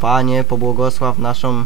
Panie, pobłogosław naszą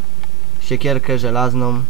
siekierkę żelazną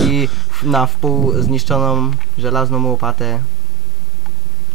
i na wpół zniszczoną żelazną łopatę.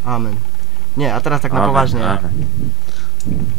Amen. Nie, a teraz tak na Amen, poważnie. amen.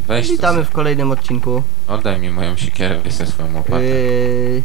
Weź Witamy w kolejnym odcinku. Oddaj mi moją siekierę, ze swoją łopatę. Yy,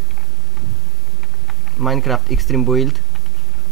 Minecraft Extreme Build.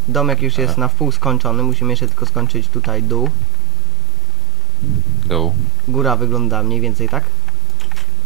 Domek już jest Aha. na wpół skończony, musimy jeszcze tylko skończyć tutaj dół. Dół. Góra wygląda mniej więcej tak.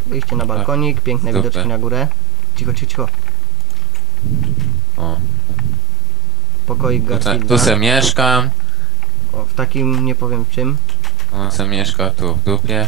Wyjście na balkonik, piękne Super. widoczki na górę. Cicho, cicho, cicho. O. Pokoik Tu, se, Garfielda. tu se mieszkam. O, w takim nie powiem czym. On se mieszka tu w dupie.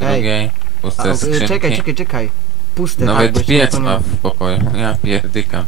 Ej. Drugiej. A, Puste y, skrzynki. czekaj, czekaj, czekaj. Puste, tak, bo Nawet jeszcze piec ma w pokoju. Ja pierdykam.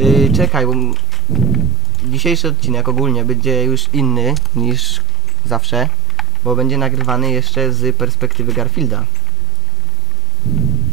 Y, czekaj, bo m- dzisiejszy odcinek ogólnie będzie już inny niż zawsze, bo będzie nagrywany jeszcze z perspektywy Garfielda.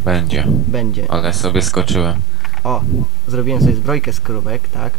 Będzie. Będzie. Ale sobie skoczyłem. O, zrobiłem sobie zbrojkę z krówek, tak.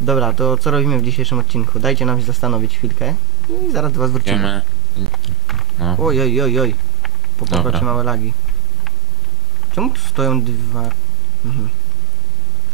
Dobra, to co robimy w dzisiejszym odcinku? Dajcie nam się zastanowić chwilkę i zaraz do was wrócimy. Idziemy. No. Oj, oj, oj, oj. Po Dobra. powrocie małe lagi. Czemu tu stoją dwa... Mhm.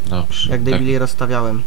Dobrze. Jak tak, debili je rozstawiałem.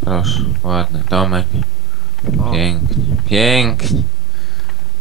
proszę. Ładny domek. O. Pięknie. Pięknie.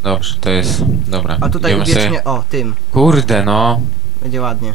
Dobrze, to jest... Dobra. A tutaj Idziemy wiecznie... O, tym. Kurde no. Będzie ładnie.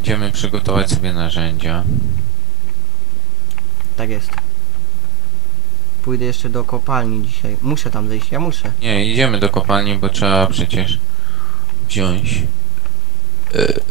Idziemy przygotować sobie narzędzia. Tak jest. Pójdę jeszcze do kopalni dzisiaj. Muszę tam zejść, ja muszę. Nie, idziemy do kopalni, bo trzeba przecież wziąć.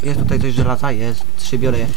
Jest tutaj coś żelaza? Jest. Trzy biorę je.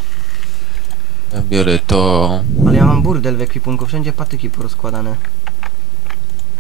Ja biorę to. Ale ja mam burdel w ekwipunku, wszędzie patyki porozkładane.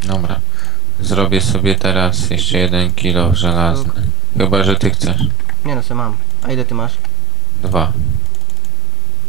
Dobra. Zrobię sobie teraz jeszcze jeden kilo żelazny. Chyba, że ty chcesz. Nie no, se mam. A ile ty masz? Dwa.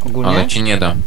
Ogólnie? Ale ci nie dam.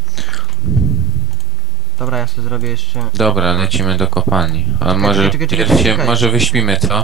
Dobra, ja sobie zrobię jeszcze... Dobra, lecimy do kopalni. A może czekaj, czekaj, pierw się, czekaj. może wyśpimy, co?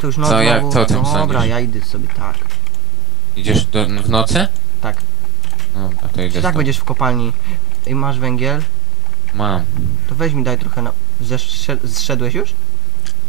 To już noc Co, jak- znowu- co o tym Dobra, sądzisz? ja idę sobie tak. Idziesz do, w nocy? Tak. Dobra, to idę tak stąd. będziesz w kopalni i masz węgiel, Mam. to weź mi daj trochę na... Zesz- Zszedłeś już?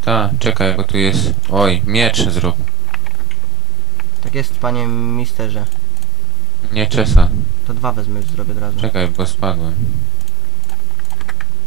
Ta, czekaj, bo tu jest... Oj, miecz zrób. Tak jest, panie misterze. Nie czesa. To dwa wezmę, już zrobię od razu. Czekaj, bo spadłem.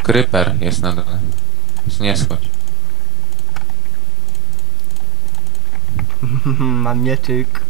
Kryper jest na dole. Nie schodź. mam mieczyk.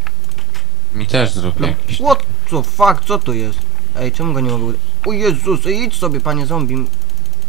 Mi też zrób No, jakiś. what the fuck, co to jest? Ej, czemu go nie mogę uderzyć? O Jezus, ej, idź sobie, panie zombie.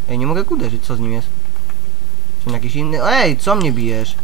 Ej, nie mogę uderzyć, co z nim jest? Czy jakiś inny? Ej, co mnie bijesz?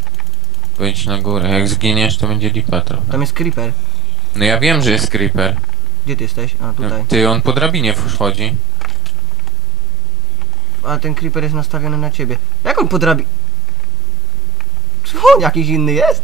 Wejdź na górę. Jak zginiesz, to będzie lipa trochę. Tam jest creeper. No ja wiem, że jest creeper. Gdzie ty jesteś? A, tutaj. Ty, on po drabinie wchodzi. Ale ten creeper jest nastawiony na ciebie. Jak on podrabi... Czy on jakiś inny jest?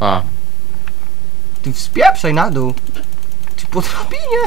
A, Ty wspieprzaj na dół. Ty po drabinie.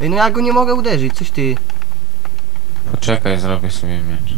Ej, no ja go nie mogę uderzyć, coś ty... poczekaj, zrobię sobie miecz.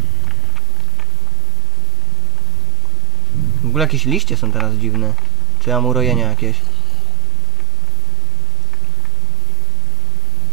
W ogóle jakieś liście są teraz dziwne. Czy ja mam urojenia jakieś?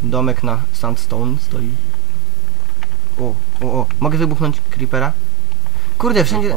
Domek na sandstone stoi. O, o, o. Mogę wybuchnąć creepera? Kurde, wszędzie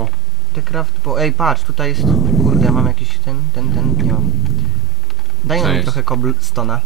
te craft... Po... Ej, patrz, tutaj jest... Kurde, mam jakiś ten, ten, ten... Nie mam. Daj Co nam jest? trochę cobblestone'a.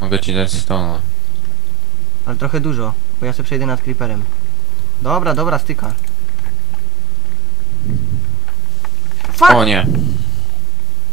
Mogę ci dać stona. Ale trochę dużo, bo ja sobie przejdę nad creeperem. Dobra, dobra, styka. Fuck! O nie!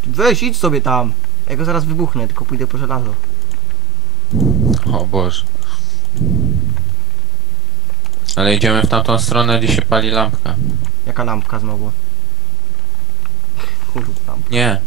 Weź, idź sobie tam. Ja go zaraz wybuchnę, tylko pójdę po żelazo. O Boże. Ale idziemy w tamtą stronę, gdzie się pali lampka. Jaka lampka znowu? Kurwa. Nie.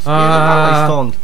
Spierdalaj A. stąd.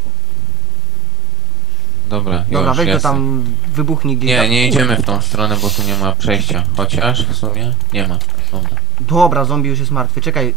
Dobra, Dobra, już weź go tam wybuchnij gdzieś Nie, tam. nie idziemy w tą stronę, bo tu nie ma przejścia. Chociaż w sumie nie ma. Dobra. Dobra, zombie już jest martwy. Czekaj,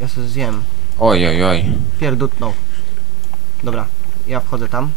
ja sobie zjem. Oj, oj, oj. Pierdutnął. Dobra, ja wchodzę tam.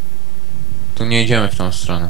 Tu nie idziemy w tą stronę.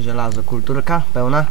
Żelazo, kulturka pełna.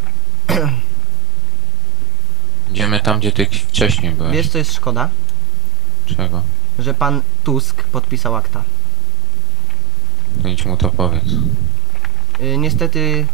Idziemy tam, gdzie ty wcześniej byłeś. Wiesz co jest szkoda? Czego? Że pan Tusk podpisał akta. To idź mu to powiedz. Y, niestety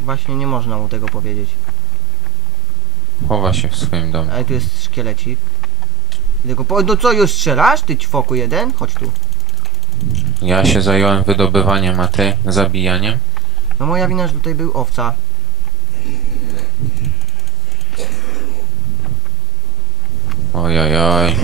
właśnie nie można mu tego powiedzieć. chowa się w swoim domu. Ale tu jest szkielecik. Idę go po... No co, już strzelasz? Ty ćwoku jeden? Chodź tu. Ja się zająłem wydobywaniem, a ty zabijaniem. No moja wina, że tutaj był owca. Oj, oj, oj.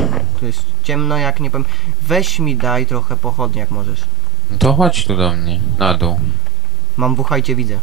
Tu jest ciemno, jak nie powiem. Weź mi daj trochę pochodni, jak możesz. No to chodź tu do mnie, na dół. Mam buchajcie, widzę.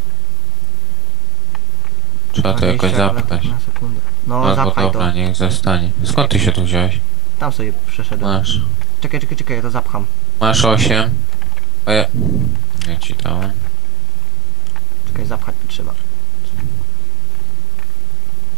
Trzeba to jakoś 20, ale zapchać. na sekundę. No, Albo zapchaj dobra, to. niech zostanie. Skąd ty się tu wziąłeś? Tam sobie przeszedłem. Masz. Czekaj, czekaj, czekaj, ja to zapcham. Masz 8. A ja... Nie ci dałem. Czekaj, zapchać trzeba.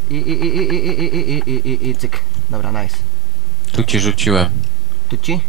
I, i, i, i, i, i, i, i, i, i, i, cyk. Dobra, nice. Tu ci rzuciłem. Tu ci?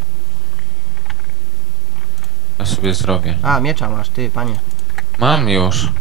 Ja sobie zrobię. A, miecza masz, ty, panie. Mam już.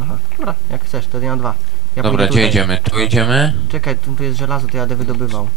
Aha, dobra, jak chcesz, to ja dwa. Ja Dobra, pójdę gdzie tutaj. idziemy? Tu idziemy? Czekaj, tu, tu jest żelazo, to ja jadę wydobywał.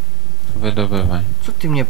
Wydobywaj. Co ty mnie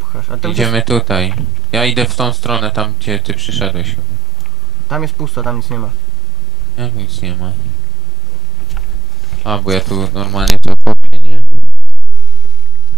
pchasz? A tam, Idziemy tutaj. Ja idę w tą stronę, tam gdzie ty przyszedłeś. tam jest pusto, tam nic nie ma. Jak nic nie ma. A, bo ja tu normalnie to?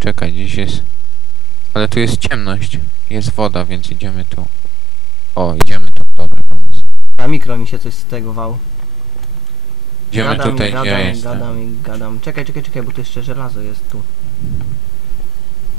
Czekaj, gdzieś jest... Ale tu jest ciemność. Jest woda, więc idziemy tu. O, idziemy tu. Dobry pomysł. A mikro mi się coś stegował. Idziemy gadam tutaj, gadam, ja jestem. gadam i gadam. Czekaj, czekaj, czekaj, bo tu jeszcze żelazo jest tu.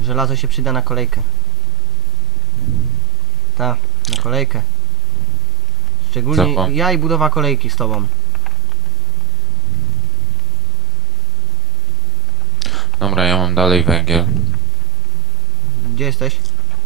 Żelazo się przyda na kolejkę. Tak, na kolejkę. Szczególnie Zapom- ja i budowa kolejki z tobą. Dobra, ja mam dalej węgiel. Gdzie jesteś?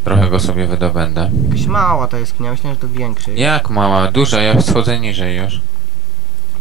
Trochę go sobie wydobędę. Jakaś mała to jest, ja myślałem, że to większy. Jak mała? Duża, ja schodzę niżej już.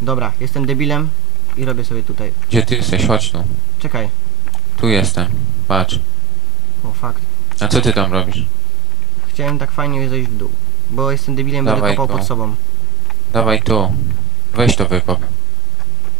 Dobra, jestem debilem i robię sobie tutaj. Gdzie ty jesteś? Chodź tu. Czekaj. Tu jestem. Patrz. O, fakt. A co ty tam robisz? Chciałem tak fajnie zejść w dół. Bo jestem debilem, będę kopał go. pod sobą. Dawaj tu. Weź to wykop.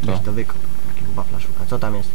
Weź Tu. to wykop. Wafla szuka. Co tam jest?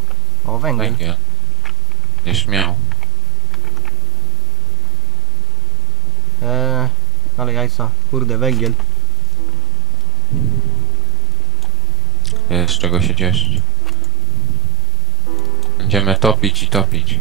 O, węgiel. Węgiel. Będziesz miał. Eee, ale jajca. Kurde, węgiel. Jest czego się cieszyć. Będziemy topić i topić.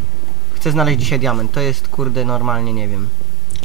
Chcę znaleźć dzisiaj diament. To jest, kurde, normalnie, nie wiem.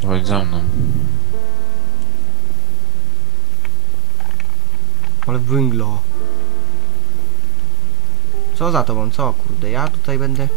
Chodź za mną. Ale węgla. Co za tobą? Co, kurde? Ja tutaj będę...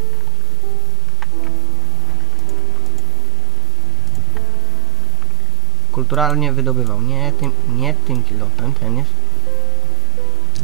Kulturalnie wydobywał. Nie tym, nie tym kilofem, ten jest.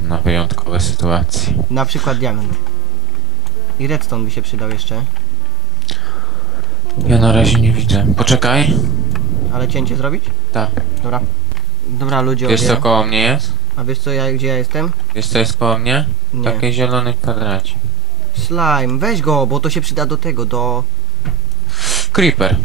Na wyjątkowe sytuacje. Na przykład diament. I redstone by się przydał jeszcze. Ja na razie nie widzę. Poczekaj. Ale cięcie zrobić? Tak. Dobra. Dobra, ludzie, Wiesz co koło mnie jest? A wiesz co, ja, gdzie ja jestem? Wiesz co jest koło mnie? Nie. Taki zielony kwadracik. Slime, weź go, bo to się przyda do tego, do... Creeper.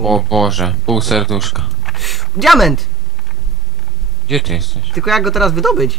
O Boże, pół serduszka. Diament! Gdzie ty jesteś? Tylko jak go teraz wydobyć?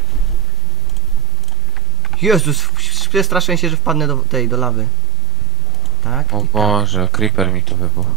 Jezus, przestraszyłem się, że wpadnę do tej, do lawy. Tak? O Boże, creeper mi tu wybuchł.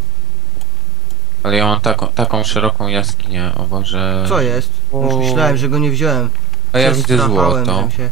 Ale ja mam taką, taką szeroką jaskinię, o Boże. Co jest? Już myślałem, że go nie wziąłem. A ja widzę Przestrachałem złoto. się.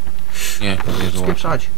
Nie, to nie złoto. Spieprzać.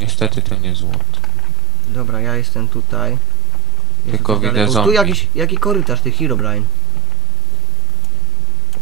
Niestety to nie złoto. Dobra, ja jestem tutaj. Tylko Jestem widzę O, Tu zombie. jakiś, jaki korytarz, ty Herobrine.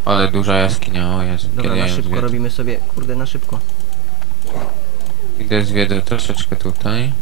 Ale duża jaskinia, o Jezu, Dobra, kiedy ja na ją szybko zwiedzę. robimy sobie, kurde, na szybko. Idę zwiedzę troszeczkę tutaj.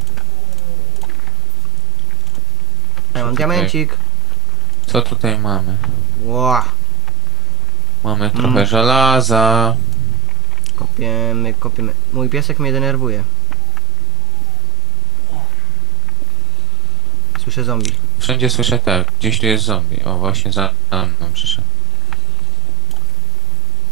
Ja mam diamencik. Co tutaj mamy? Ła, Mamy Mm. trochę żelaza. kopiemy, kopiemy. Mój piesek mnie denerwuje. Słyszę zombie. Wszędzie słyszę tak, gdzieś tu jest zombie. O, właśnie za mną przyszedł.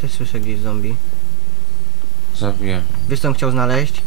Też słyszę gdzieś zombie. Zabiłem. Wiesz co on chciał znaleźć?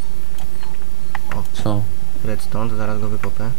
Co? Redstone, to zaraz go wykopę.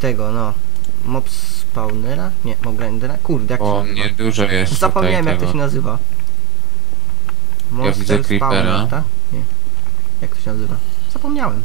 Tego, no. Mob spawnera? Nie, mob grindera? Kurde, jak O, się nazywa? mnie dużo jest Zapomniałem tutaj jak to tego. się nazywa. Monster widzę creepera. spawner, tak? Nie. Jak to się nazywa? Zapomniałem.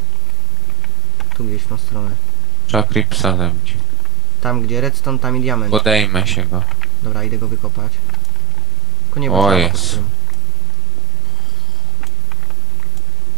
Tu gdzieś w tą stronę. Trzeba creepsa zabić. Tam gdzie redstone, tam i diament. Podejmę się go. Dobra, idę go wykopać. Tylko nie O, jest.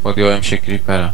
Podjąłem się creepera.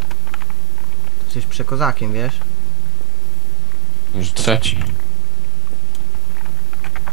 Jesteś przekozakiem, wiesz? Już trzeci.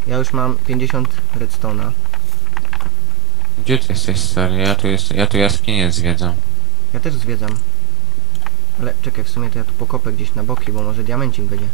Ja już mam 50 redstone'a. Gdzie ty jesteś stary? Ja tu jest, ja tu jaskinię zwiedzam. Ja też zwiedzam. Ale czekaj, w sumie to ja tu pokopę gdzieś na boki, bo może diamencik będzie.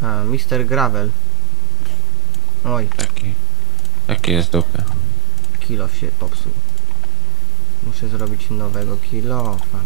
Ta, Mr. Gravel. Oj, Taki. Taki jest dupy. kilof się popsuł. Muszę zrobić nowego kilofa.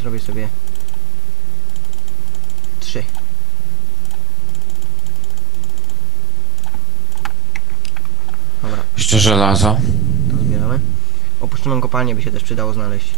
Zrobię sobie trzy. Dobra, Jeszcze żelazo. to zbieramy. Opuszczoną kopalnię by się też przydało znaleźć.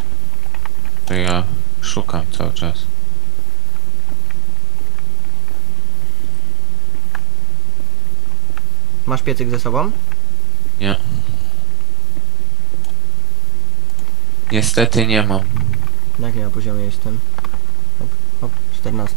To ja szukam cały czas. Masz piecyk ze sobą? Nie. Niestety nie mam. Na jakim ja poziomie jestem? Hop, hop, 14.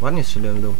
Ładnie strzeliłem w dół.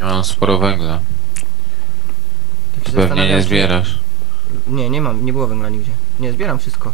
Ja mam sporo węgla. Tak się Pewnie nie zbierasz. Nie, nie mam, nie było węgla nigdzie. Nie, zbieram wszystko.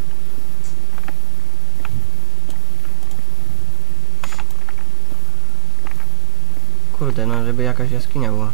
Kurde, no żeby jakaś jaskinia była.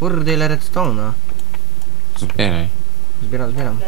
Kurde, ile redstone'a. Zbieraj. Zbieram, zbieram.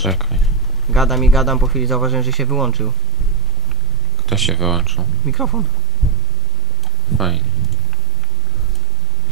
Czekaj. Gadam i gadam, po chwili zauważyłem, że się wyłączył. Kto się wyłączył? Mikrofon. Fajnie.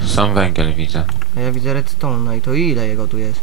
Sam węgiel widzę. A ja widzę redstone, no i to ile jego tu jest?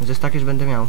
Ze staki już będę miał.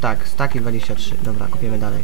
Tak, staki 23. Dobra, kopiemy dalej.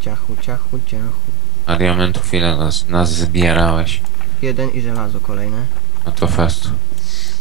Ciachu, ciachu, ciachu. A diamentów ile nas, nas zbierałeś? Jeden i żelazo kolejne. No to fest.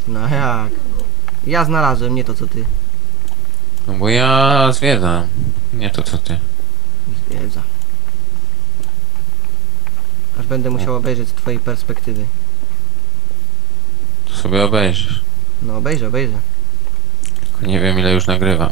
No jak? Ja znalazłem, nie to co ty. No bo ja zwiedzam. Nie to co ty. Zwiedza. Aż będę musiał obejrzeć z twojej perspektywy. To sobie obejrzysz. No obejrzę, obejrzę. Tylko nie wiem ile już nagrywam.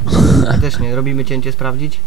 A też nie, robimy cięcie sprawdzić?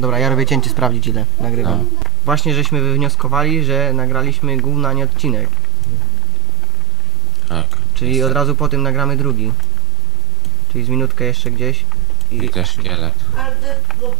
Dobra, ja robię cięcie sprawdzić ile nagrywam. No. Właśnie żeśmy wywnioskowali, że nagraliśmy nie odcinek. Czyli od razu po tym nagramy drugi. Czyli z minutkę jeszcze gdzieś i, Widzę szkielet.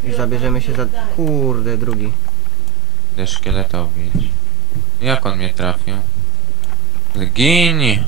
i zabierzemy się za... Kurde, drugi. Idę szkieleta. Jak on mnie trafił? Zgiń!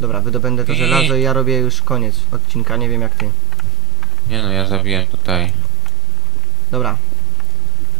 Dobra, wydobędę to I- żelazo i ja robię już koniec odcinka, nie wiem jak ty. Nie no, ja zabiłem tutaj. Dobra,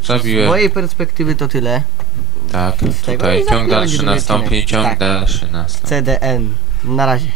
z Zabiłem. mojej perspektywy to tyle. Tak, tutaj ciąg chwilę dalszy nastąpi, ciąg Tak. dalszy nastąpi. CDN. Na razie.